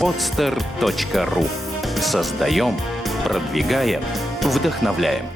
podster.ru Создаем, продвигаем, вдохновляем.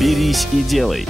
«Берись и делай».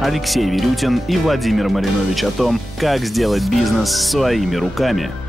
Алексей Верютин и Владимир Маринович о том, как сделать бизнес своими руками –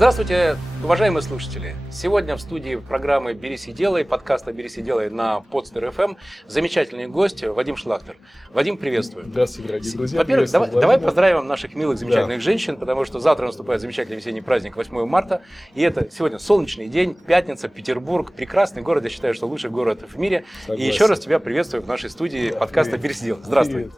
Здравствуйте, уважаемые слушатели! Сегодня в студии программы «Берись и делай», подкаста «Берись и делай» на Podster FM замечательный гость Вадим Шлахтер. Вадим, приветствую. Здравствуйте, дорогие друзья. Во-первых, давай, давай поздравим наших милых, замечательных да. женщин, потому что завтра наступает замечательный весенний праздник 8 марта. И это сегодня солнечный день, пятница, Петербург, прекрасный город. Я считаю, что лучший город в мире. Согласен. И еще раз тебя приветствую в нашей студии да, подкаста привет. «Берись и делай». Здравствуй. Привет.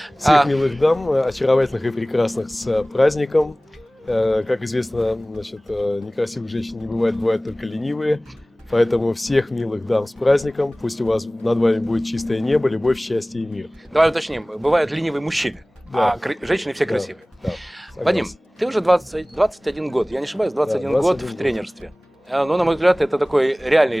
Всех а... милых дам, очаровательных и прекрасных с праздником. Э, как известно, значит, э, некрасивых женщин не бывает, бывают только ленивые. Поэтому всех милых дам с праздником. Пусть у вас над вами будет чистое небо, любовь, счастье и мир. Давай уточним. Бывают ленивые мужчины, да. а кр- женщины все красивые. Да, да, Вадим, ты уже 20, 21 год, я не ошибаюсь, 21, да, 21 год в год. тренерстве. Э, но, на мой взгляд, это такой реальный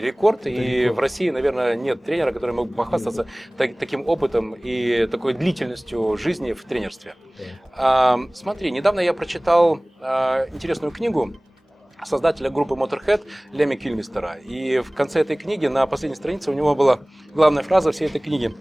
рекорд. Это и рекорд. в России, наверное, нет тренера, который мог бы похвастаться так, таким опытом и такой длительностью жизни в тренерстве. Да. А, смотри, недавно я прочитал а, интересную книгу создателя группы Motorhead Леми Кильмистера. И в конце этой книги, на последней странице, у него была главная фраза всей этой книги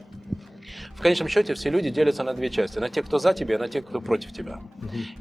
в конечном счете все люди делятся на две части. На тех, кто за тебя, и на тех, кто против тебя.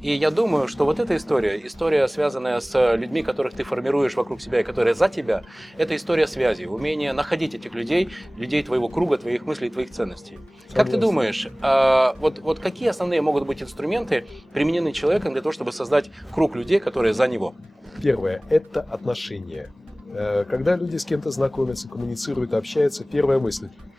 И я думаю, что вот эта история, история, связанная с людьми, которых ты формируешь вокруг себя и которые за тебя, это история связи, умение находить этих людей, людей твоего круга, твоих мыслей, твоих ценностей. Согласен. Как ты думаешь, а, вот, вот какие основные могут быть инструменты, применены человеком для того, чтобы создать круг людей, которые за него? Первое – это отношения. Э, когда люди с кем-то знакомятся, коммуницируют, общаются, первая мысль –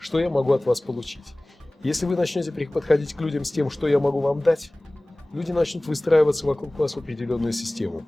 что я могу от вас получить? Если вы начнете подходить к людям с тем, что я могу вам дать, люди начнут выстраиваться вокруг вас в определенную систему.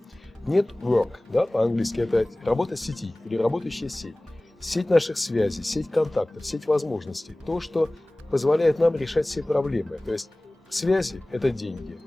Нет work, да, по-английски это работа сети или работающая сеть. Сеть наших связей, сеть контактов, сеть возможностей. То, что позволяет нам решать все проблемы. То есть связи – это деньги,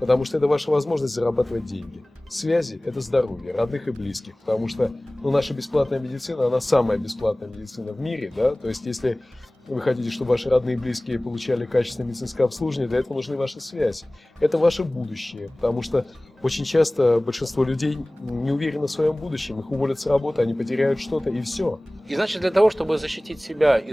потому что это ваша возможность зарабатывать деньги. Связи – это здоровье, родных и близких, потому что ну, наша бесплатная медицина, она самая бесплатная медицина в мире, да, то есть если вы хотите, чтобы ваши родные и близкие получали качественное медицинское обслуживание, для этого нужны ваши связи. Это ваше будущее, потому что очень часто большинство людей не уверены в своем будущем, их уволят с работы, они потеряют что-то и все. И значит, для того, чтобы защитить себя и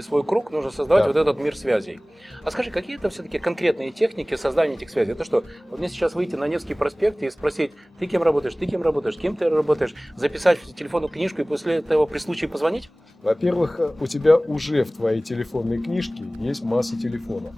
свой круг, нужно создавать да. вот этот мир связей. А скажи, какие это все-таки конкретные техники создания этих связей? Это что, вот мне сейчас выйти на Невский проспект и спросить, ты кем работаешь, ты кем работаешь, кем ты работаешь, записать в телефонную книжку и после этого при случае позвонить? Во-первых, у тебя уже в твоей телефонной книжке есть масса телефонов.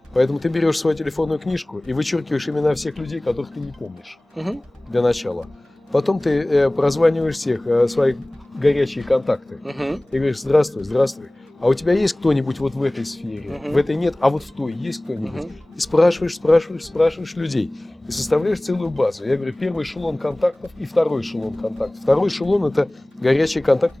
Поэтому ты берешь свою телефонную книжку и вычеркиваешь имена всех людей, которых ты не помнишь угу. для начала. Потом ты э, прозваниваешь всех э, своих горячие контакты угу. и говоришь здравствуй, здравствуй. А у тебя есть кто-нибудь вот в этой сфере? Угу. В этой нет, а вот в той есть кто-нибудь? Угу. И спрашиваешь, спрашиваешь, спрашиваешь людей. И составляешь целую базу. Я говорю, первый эшелон контактов и второй эшелон контактов. Второй эшелон это горячие контакты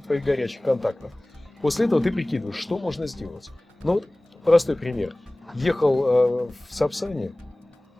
твоих горячих контактов. После этого ты прикидываешь, что можно сделать. Ну вот простой пример ехал э, в Сапсане,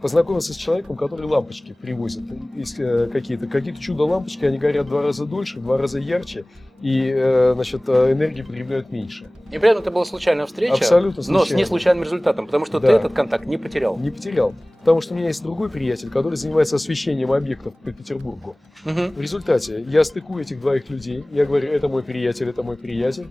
познакомился с человеком, который лампочки привозит. Если какие-то какие чудо-лампочки, они горят в два раза дольше, в два раза ярче, и э, значит, энергии потребляют меньше. И при этом это была случайная встреча, Абсолютно случайно. но с неслучайным результатом, потому что да. ты этот контакт не потерял. Не потерял. Потому что у меня есть другой приятель, который занимается освещением объектов по Петербургу. Угу. В результате я стыкую этих двоих людей, я говорю, это мой приятель, это мой приятель.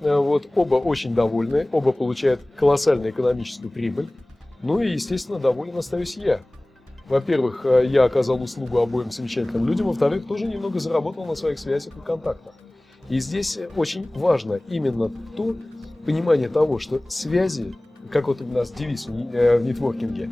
Э, вот, оба очень довольны, оба получают колоссальную экономическую прибыль. Ну и, естественно, доволен остаюсь я. Во-первых, э, я оказал услугу обоим замечательным людям, во-вторых, тоже немного заработал на своих связях и контактах. И здесь очень важно именно то понимание того, что связи, как вот у нас девиз э, в нетворкинге,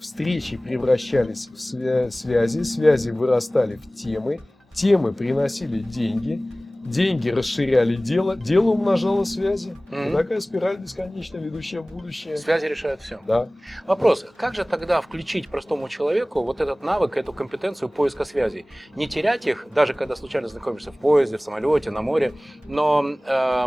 встречи превращались в связи, связи вырастали в темы, темы приносили деньги, деньги расширяли дело, дело умножало связи. Mm-hmm. такая спираль бесконечная, ведущая в будущее. Связи решают все. Да. Вопрос, как же тогда включить простому человеку вот этот навык, эту компетенцию поиска связей? Не терять их, даже когда случайно знакомишься в поезде, в самолете, на море, но, э,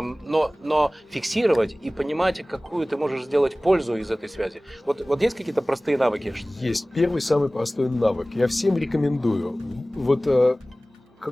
но, но фиксировать и понимать, какую ты можешь сделать пользу из этой связи. Вот, вот есть какие-то простые навыки? Есть. Первый самый простой навык. Я всем рекомендую. Вот э,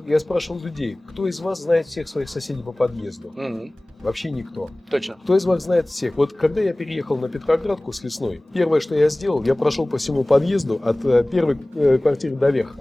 я спрашивал людей, кто из вас знает всех своих соседей по подъезду? Мгм. Вообще никто. Точно. Кто из вас знает всех? Вот когда я переехал на Петроградку с Лесной, первое, что я сделал, я прошел по всему подъезду от э, первой э, квартиры до верха.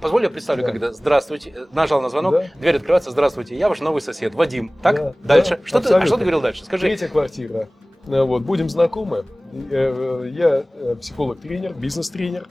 Позволь, я представлю, Да. когда здравствуйте, э, нажал на звонок, Да. дверь открывается, здравствуйте, я ваш новый сосед, Вадим. Так? Да, Дальше. да, что, ты, а что ты говорил дальше? Скажи. Третья квартира. Э, Вот, будем знакомы. Я психолог-тренер, бизнес-тренер.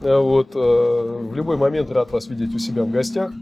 Э, Вот, э, в любой момент рад вас видеть у себя в гостях.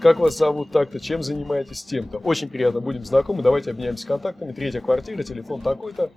Как вас зовут так-то, чем занимаетесь тем-то. Очень приятно, будем знакомы, давайте обменяемся контактами. Третья квартира, телефон такой-то.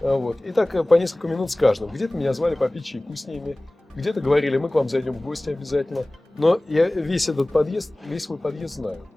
Э, Вот. И так по несколько минут с каждым. Где-то меня звали попить чайку с ними, где-то говорили, мы к вам зайдем в гости обязательно. Но я весь этот подъезд, весь свой подъезд знаю.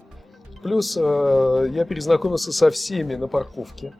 Плюс э, я перезнакомился со всеми на парковке.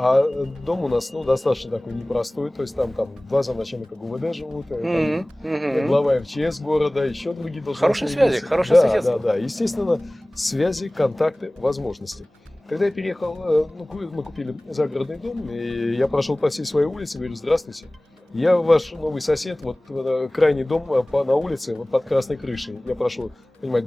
А э, дом у нас ну, достаточно такой непростой, то есть там, там два замначальника ГУВД живут, э, там мгм. глава МЧС города, еще другие должны Хорошие связи, хорошее да, соседство. Да, да, естественно, связи, контакты, возможности. Когда я переехал, э, ну, мы купили загородный дом, и я прошел по всей своей улице, говорю, здравствуйте, я ваш новый сосед, вот э, крайний дом э, по, на улице, вот под красной крышей. Я прошу понимать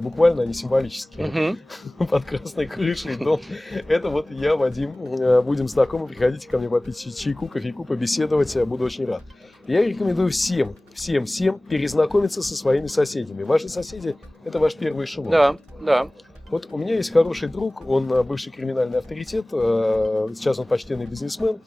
буквально, а не символически. Под красной крышей дом. Это вот я, Вадим, э, будем знакомы, приходите ко мне попить чай- чайку, кофейку, побеседовать, буду очень рад. Я рекомендую всем, всем, всем перезнакомиться со своими соседями. Ваши соседи – это ваш первый эшелон. Да, да. Вот у меня есть хороший друг, он бывший криминальный авторитет, сейчас он почтенный бизнесмен,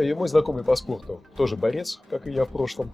и мой знакомый по спорту, тоже борец, как и я в прошлом.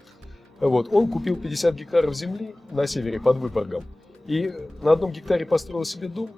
Вот, он купил 50 гектаров земли на севере под Выборгом, и на одном гектаре построил себе дом,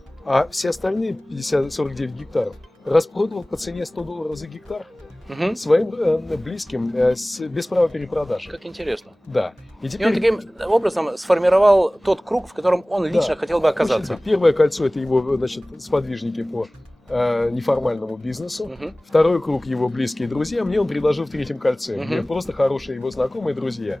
а все остальные 50, 49 гектаров распродал по цене 100 долларов за гектар Мгм. своим э, близким э, с- без права перепродажи. Как интересно. Да. И И теперь он таким образом сформировал тот круг, в котором он лично Да. хотел бы оказаться. Значит, Первое кольцо это его значит, сподвижники по э, неформальному бизнесу. Мгм. Второй круг его близкие друзья. Мне он предложил в третьем кольце, Мгм. где просто хорошие его знакомые друзья.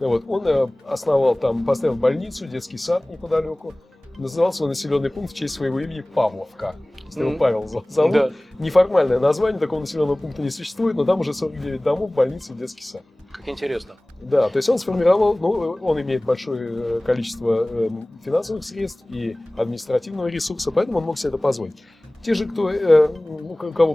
Вот. Он э, основал там, поставил больницу, детский сад неподалеку. Называл свой населенный пункт в честь своего имени Павловка. Если его Мгм. Павел зовут. Да. Неформальное название, такого населенного пункта не существует, но там уже 49 домов, больница, детский сад. Как интересно. Да, то есть он сформировал, ну, он имеет большое э, количество э, финансовых средств и административного ресурса, поэтому он мог себе это позволить. Те же, кто, э, ну, у кого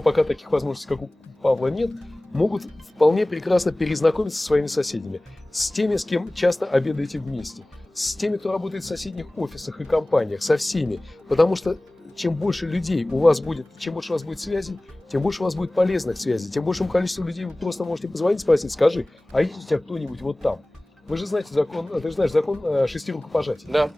пока таких возможностей, как у Павла, нет, могут вполне прекрасно перезнакомиться со своими соседями, с теми, с кем часто обедаете вместе, с теми, кто работает в соседних офисах и компаниях, со всеми, потому что чем больше людей у вас будет, чем больше у вас будет связей, тем больше у вас будет полезных связей, тем большему количеству людей вы просто можете позвонить, спросить, скажи, а есть у тебя кто-нибудь вот там? Вы же знаете закон, ты же знаешь закон э, шести рукопожатий. Да,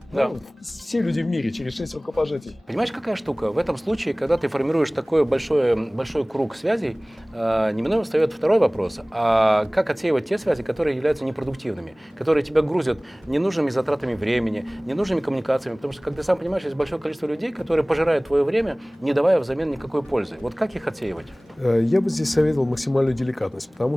да. Ну, все люди в мире через шесть рукопожатий. Понимаешь, какая штука? В этом случае, когда ты формируешь такой большой, большой круг связей, э, неминуемо встает второй вопрос. А как отсеивать те связи, которые являются непродуктивными, которые тебя грузят ненужными затратами времени, ненужными коммуникациями? Потому что, как ты сам понимаешь, есть большое количество людей, которые пожирают твое время, не давая взамен никакой пользы. Вот как их отсеивать? Э, Я бы здесь советовал максимальную деликатность, потому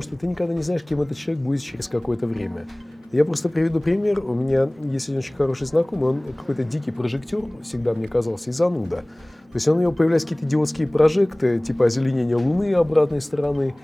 что ты никогда не знаешь, кем этот человек будет через какое-то время. Я просто приведу пример. У меня есть один очень хороший знакомый, он какой-то дикий прожектор, всегда мне казался, и зануда. То есть он у него появлялись какие-то идиотские прожекты, типа озеленения Луны обратной стороны.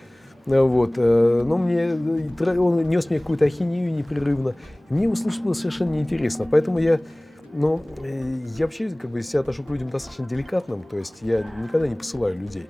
Э, Вот. э, Но мне, э, он нес мне какую-то ахинею непрерывно. И мне его слушать было совершенно неинтересно. Поэтому я ну, э, я вообще как бы себя отношу к людям достаточно деликатным, то есть я никогда не посылаю людей.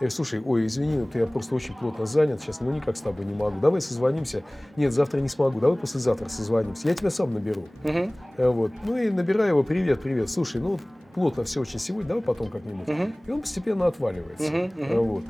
Я говорю, слушай, ой, извини, вот я просто очень плотно занят сейчас, ну никак с тобой не могу. Давай созвонимся. Нет, завтра не смогу, давай послезавтра созвонимся. Я тебя сам наберу. Э, Вот. Ну и набираю его, привет, привет. Слушай, ну плотно все очень сегодня, давай потом как-нибудь. мгм, И он постепенно отваливается. мгм. Э, Вот.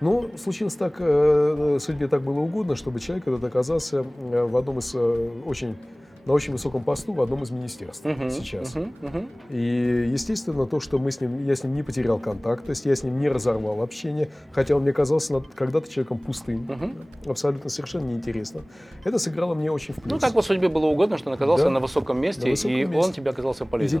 Но случилось так, э, судьбе так было угодно, чтобы человек этот оказался э, в одном из э, очень на очень высоком посту в одном из министерств Мгм, сейчас. мгм, мгм. И, естественно, то, что мы с ним, я с ним не потерял контакт, то есть я с ним не разорвал общение, хотя он мне казался когда-то человеком пустым, Мгм. абсолютно совершенно неинтересно. Это сыграло мне очень в плюс. Ну, так вот судьбе было угодно, что он оказался Да. на высоком месте, На высоком и месте. он тебе оказался И полезен.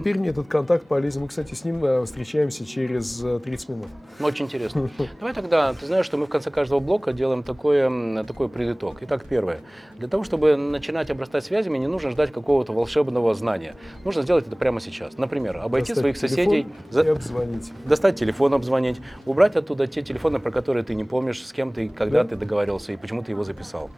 теперь мне этот контакт полезен. Мы, кстати, с ним э, встречаемся через э, 30 минут. Ну, Очень интересно. Давай тогда, ты знаешь, что мы в конце каждого блока делаем такое, такой предиток. Итак, первое. Для того, чтобы начинать обрастать связями, не нужно ждать какого-то волшебного знания. Нужно сделать это прямо сейчас. Например, обойти Достать своих соседей, за- обзвонить. достать телефон, обзвонить, убрать оттуда те телефоны, про которые ты не помнишь, с кем ты, когда Да. ты договаривался и почему ты его записал.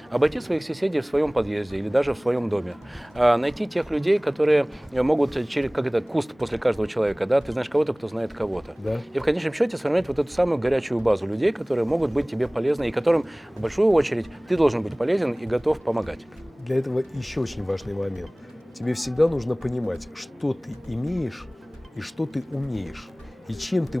Обойти своих соседей в своем подъезде или даже в своем доме. А, найти тех людей, которые могут через, как это, куст после каждого человека, да, ты знаешь кого-то, кто знает кого-то. Да. И в конечном счете сформировать вот эту самую горячую базу людей, которые могут быть тебе полезны и которым в большую очередь ты должен быть полезен и готов помогать. Для этого еще очень важный момент. Тебе всегда нужно понимать, что ты имеешь и что ты умеешь. И чем ты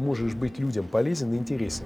можешь быть людям полезен и интересен.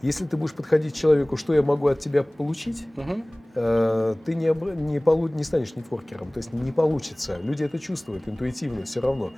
Если ты будешь подходить к человеку, что я могу от тебя получить, Мгм. э, ты не, обра- не, полу- не станешь нетворкером. То есть не получится. Люди это чувствуют интуитивно все равно.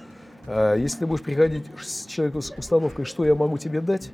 Э, если ты будешь приходить с человеку с установкой, что я могу тебе дать,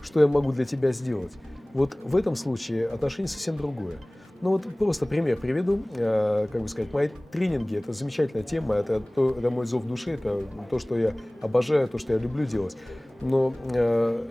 что я могу для тебя сделать, вот в этом случае отношение совсем другое. Ну вот просто пример приведу. Э, как бы сказать, мои тренинги – это замечательная тема, это, то- это мой зов души, это то, что я обожаю, то, что я люблю делать. Но э,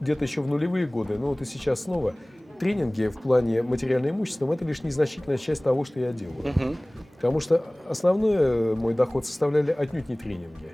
где-то еще в нулевые годы, ну вот и сейчас снова, тренинги в плане материально-имущественном – это лишь незначительная часть того, что я делаю. Мгм. Потому что основной э, мой доход составляли отнюдь не тренинги.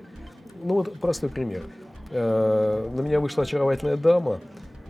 Ну вот простой пример. На меня вышла очаровательная дама,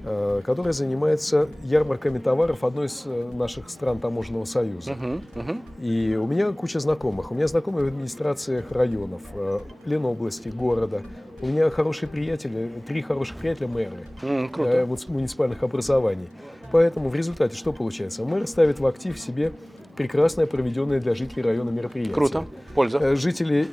э, которая занимается ярмарками товаров одной из э, наших стран таможенного союза. Мгм. Мгм. И у меня куча знакомых. У меня знакомые в администрациях районов, э, Ленобласти, города. У меня хорошие приятели, три хороших приятеля мэры э, Круто. муниципальных образований. Поэтому в результате что получается? Мэр ставит в актив себе прекрасное проведенное для жителей района мероприятие. Круто. Польза. Э, Жители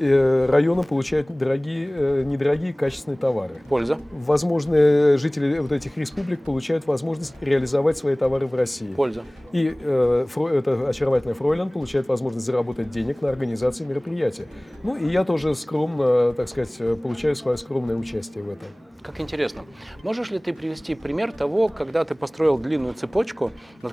э, района получают дорогие, э, недорогие качественные товары. Польза. Возможно, жители вот этих республик получают возможность реализовать свои товары в России. Польза. И э, Фро- эта очаровательная Фройлен получает возможность заработать денег на организацию мероприятия. Ну и я тоже скромно, так сказать, получаю свое скромное участие в этом. Как интересно. Можешь ли ты привести пример того, когда ты построил длинную цепочку, над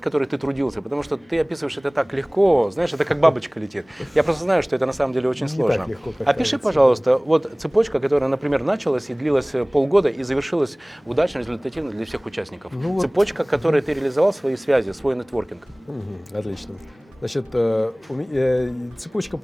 которой ты трудился? Потому что ты описываешь это так легко, знаешь, это как бабочка летит. Я просто знаю, что это на самом деле очень Не сложно. легко, как Опиши, кажется. пожалуйста, вот цепочка, которая, например, началась и длилась э, полгода и завершилась удачно, результативно для всех участников. Ну вот- Цепочка, которой ты реализовал свои связи, свой нетворкинг. Мгм, отлично. Значит, э, э, цепочка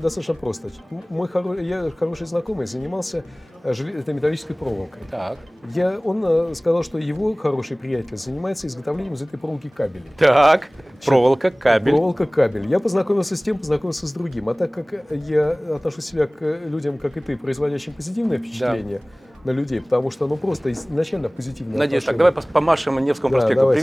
достаточно просто. Мой хоро- я хороший знакомый занимался э, желе- это металлической проволокой. Так. Я, он э, сказал, что его хороший приятель занимается изготовлением из этой проволоки кабелей. Так. Проволока, кабель. Проволока, кабель. Я познакомился с тем, познакомился с другим. А так как я отношу себя к людям, как и ты, производящим позитивное впечатление на людей, потому что оно просто изначально позитивное Надеюсь, так, давай помашем Невскому Да, проспекту. давайте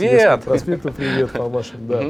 Привет! Невскому проспекту привет, помашем, да.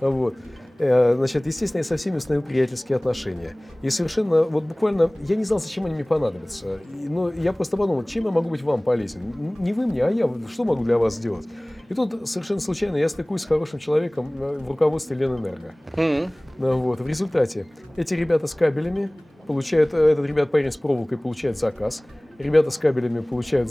Вот. Э, Значит, естественно, я со всеми установил приятельские отношения. И совершенно, вот буквально, я не знал, зачем они мне понадобятся. Но я просто подумал, чем я могу быть вам полезен? Не вы мне, а я, что могу для вас сделать? И тут совершенно случайно я стыкуюсь с хорошим человеком э, в руководстве Ленэнерго. М, Ну Вот. В результате эти ребята с кабелями получают, э, этот ребят парень с проволокой получает заказ, ребята с кабелями получают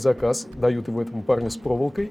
заказ, дают его этому парню с проволокой.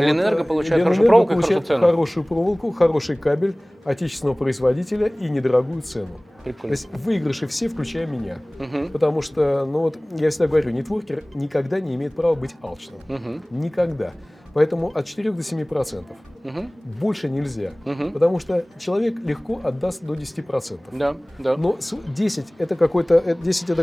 Ленэнерго э, получает хорошую Ленэнерго проволоку и получает хорошую цену. хорошую проволоку, хороший кабель отечественного производителя и недорогую цену. То Прикольно. есть выигрыши все, включая меня. Мгм. Потому что, ну вот, я всегда говорю, нетворкер никогда не имеет права быть алчным. Мгм. Никогда. Поэтому от 4 до 7 процентов. Мгм. Больше нельзя. Мгм. Потому что человек легко отдаст до 10 процентов. Да, да. Но с- 10 это какой-то, э, 10 это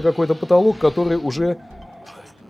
какой-то потолок, который уже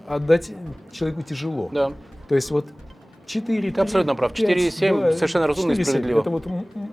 отдать человеку тяжело. Да. То есть вот 4, Ты абсолютно прав. 4,7 совершенно разумно и справедливо. Это вот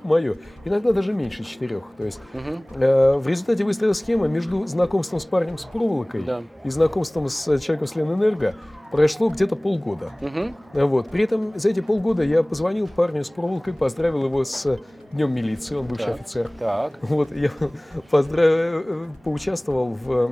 мое. Иногда даже меньше 4. То есть Мгм. э, в результате выстроил схема между знакомством с парнем с проволокой Да. и знакомством с человеком с Ленэнерго прошло где-то полгода. Мгм. Вот. При этом за эти полгода я позвонил парню с проволокой, поздравил его с Днем милиции, он бывший Так. офицер. Так. Вот, я поздравил, э, поучаствовал в, э,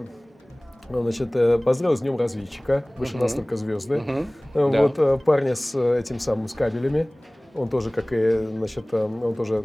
значит, э, поздравил с Днем разведчика, выше Мгм. нас только звезды. Мгм. Э, Да. Вот э, парня с этим самым с кабелями, он тоже, как и, значит, он тоже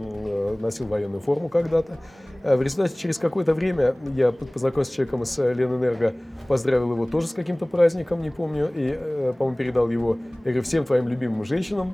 носил военную форму когда-то. В результате через какое-то время я по- познакомился с человеком из Ленэнерго, поздравил его тоже с каким-то праздником, не помню, и, по-моему, передал его, я говорю, всем твоим любимым женщинам,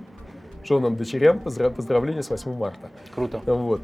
женам, дочерям поздра- поздравления с 8 марта. Круто. Вот.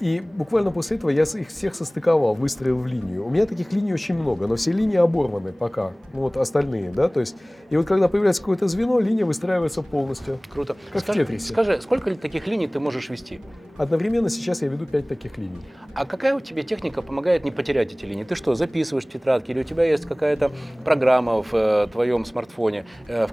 И буквально после этого я их всех состыковал, выстроил в линию. У меня таких линий очень много, но все линии оборваны пока. Ну, вот остальные, да, то есть. И вот когда появляется какое-то звено, линия выстраивается полностью. Круто. Как скажи, в Тетрисе. Скажи, сколько таких линий ты можешь вести? Одновременно сейчас я веду пять таких линий. А какая у тебя техника помогает не потерять эти линии? Ты что, записываешь в тетрадке, или у тебя есть какая-то программа в э, твоем смартфоне, э, в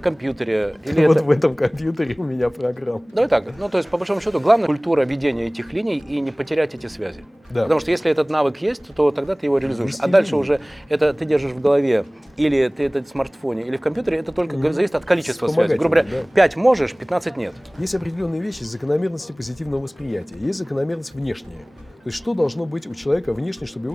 компьютере? Или вот это- в этом компьютере у меня программа. Давай так, ну то есть по большому счету главная культура ведения этих линий и не потерять эти связи. Да. Потому что если этот навык есть, то тогда ты его реализуешь. А дальше уже это ты держишь в голове, или ты это в смартфоне, или в компьютере, это только Мгм. зависит от количества связей. Грубо говоря, да. 5 можешь, 15 нет. Есть определенные вещи, закономерности позитивного восприятия. Есть закономерность внешняя. То есть что должно быть у человека внешне, чтобы его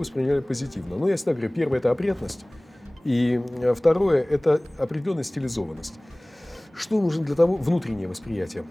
восприняли позитивно. Ну, я всегда говорю, первое – это опрятность. И э, второе – это определенная стилизованность. Что нужно для того? Внутреннее восприятие.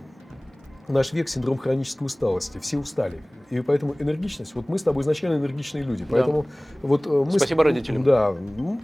Наш век – синдром хронической усталости. Все устали. И поэтому энергичность. Вот мы с тобой изначально энергичные люди. Поэтому вот э, мы... с- Спасибо родителям. Да.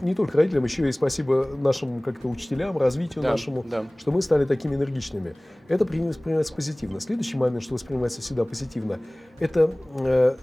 Не только родителям, еще и спасибо нашим как-то учителям, развитию Да, нашему да. что мы стали такими энергичными. Это при- воспринимается позитивно. Следующий момент, что воспринимается всегда позитивно, это э,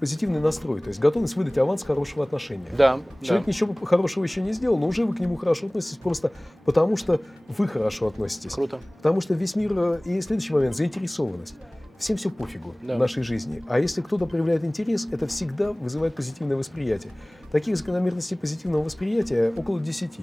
позитивный настрой, то есть готовность выдать аванс хорошего отношения. Да, Человек да. ничего хорошего еще не сделал, но уже вы к нему хорошо относитесь просто потому, что вы хорошо относитесь. Круто. Потому что весь мир... э, И следующий момент – заинтересованность. Всем все пофигу Да. в нашей жизни. А если кто-то проявляет интерес, это всегда вызывает позитивное восприятие. Таких закономерностей позитивного восприятия около 10.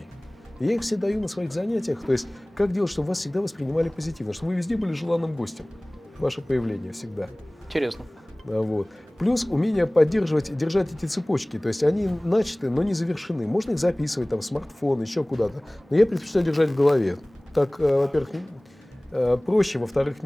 И я их все даю на своих занятиях. То есть, как делать, чтобы вас всегда воспринимали позитивно, чтобы вы везде были желанным гостем. Ваше появление всегда. Интересно. А, Вот. Плюс умение поддерживать, держать эти цепочки. То есть они начаты, но не завершены. Можно их записывать там в смартфон, еще куда-то. Но я предпочитаю держать в голове. Так, э, во-первых, проще, во-вторых,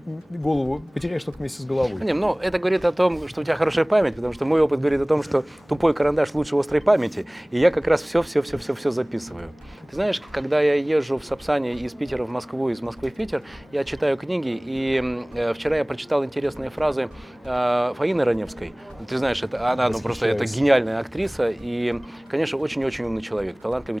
голову потеряешь только вместе с головой. Не, ну, это говорит о том, что у тебя хорошая память, потому что мой опыт говорит о том, что тупой карандаш лучше острой памяти, и я как раз все, все, все, все, все записываю. Ты знаешь, когда я езжу в Сапсане из Питера в Москву, из Москвы в Питер, я читаю книги, и э, вчера я прочитал интересные фразы э, Фаины Раневской. Ты знаешь, это она, ну, просто это гениальная актриса и, конечно, очень-очень умный человек, талантливый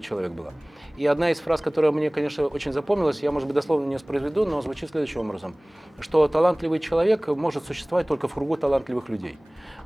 человек была. И одна из фраз, которая мне, конечно, очень запомнилась, я, может быть, дословно не воспроизведу, но звучит следующим образом, что талантливый человек может существовать только в кругу талантливых людей.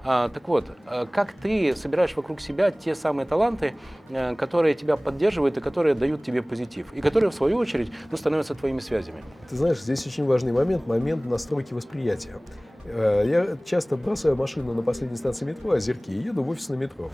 А, так вот, а, как ты собираешь вокруг себя те самые таланты, э, которые тебя поддерживают и которые дают тебе позитив, и которые, в свою очередь, ну, становятся твоими связями? Ты знаешь, здесь очень важный момент, момент настройки восприятия. Э, Я часто бросаю машину на последней станции метро, Озерки, и еду в офис на метро.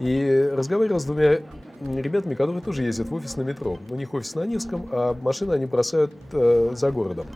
И разговаривал с двумя ребятами, которые тоже ездят в офис на метро. У них офис на Невском, а машины они бросают э, за городом.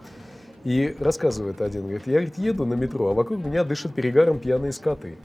И рассказывает один, говорит, я говорит, еду на метро, а вокруг меня дышат перегаром пьяные скоты.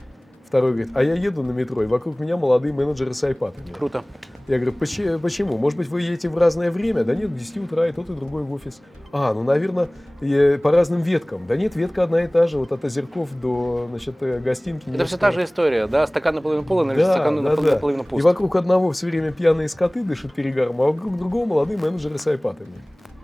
Второй говорит, а я еду на метро, и вокруг меня молодые менеджеры с айпадами. Круто. Я говорю, «Почи- почему? Может быть, вы едете в разное время? Да нет, к 10 утра и тот, и другой в офис. А, ну, наверное, и по разным веткам. Да нет, ветка одна и та же, вот от Озерков до, значит, э, гостинки. Это все та же история, да? Стакан наполовину полон или Да, стакан да, наполовину, да. наполовину И пуст? вокруг одного все время пьяные скоты дышат перегаром, а вокруг другого молодые менеджеры с айпадами.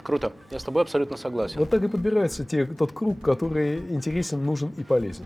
Круто. Я с тобой абсолютно согласен. Вот так и подбирается те, тот круг, который интересен, нужен и полезен.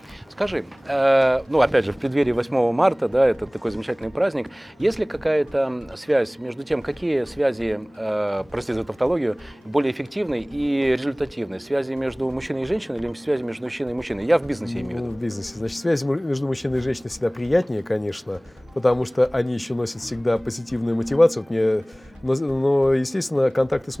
Скажи, э, ну опять же, в преддверии 8 марта, да, это такой замечательный праздник, есть ли какая-то связь между тем, какие связи, э, прости за тавтологию, более эффективны и результативны? Связи между мужчиной и женщиной или связи между мужчиной и мужчиной? Я в бизнесе имею в Ну, виду. в бизнесе. Значит, связь му- между мужчиной и женщиной всегда приятнее, конечно, потому что они еще носят всегда позитивную мотивацию. Вот мне, но, но, естественно, контакты с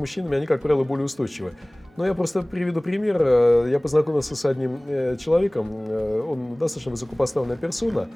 мужчинами, они, как правило, более устойчивы. Но я просто приведу пример. Э, Я познакомился с одним э, человеком, э, он достаточно высокопоставленная персона,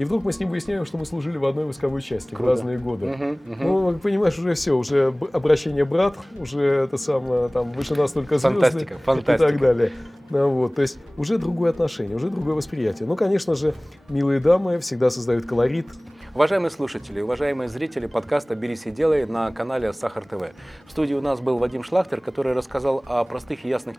и вдруг мы с ним выясняем, что мы служили в одной войсковой части в Круто. разные годы. Мгм, мгм. Ну, понимаешь, уже все, уже обращение брат, уже это самое, там, выше нас только звезды Фантастика, и фантастика. так далее. Ну, вот, то есть уже другое отношение, уже другое восприятие. Ну, конечно же, милые дамы всегда создают колорит. Уважаемые слушатели, уважаемые зрители подкаста «Берись и делай» на канале Сахар ТВ. В студии у нас был Вадим Шлахтер, который рассказал о простых и ясных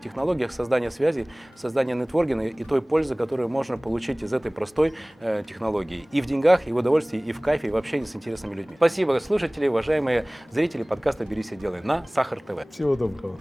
технологиях создания связей, создания нетворкинга и той пользы, которую можно получить из этой простой э, технологии. И в деньгах, и в удовольствии, и в кайфе, и в общении с интересными людьми. Спасибо, слушатели, уважаемые зрители подкаста «Берись и делай» на Сахар ТВ. Всего доброго.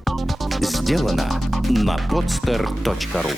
Сделано на podster.ru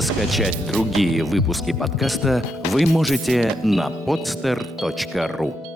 Скачать другие выпуски подкаста вы можете на podster.ru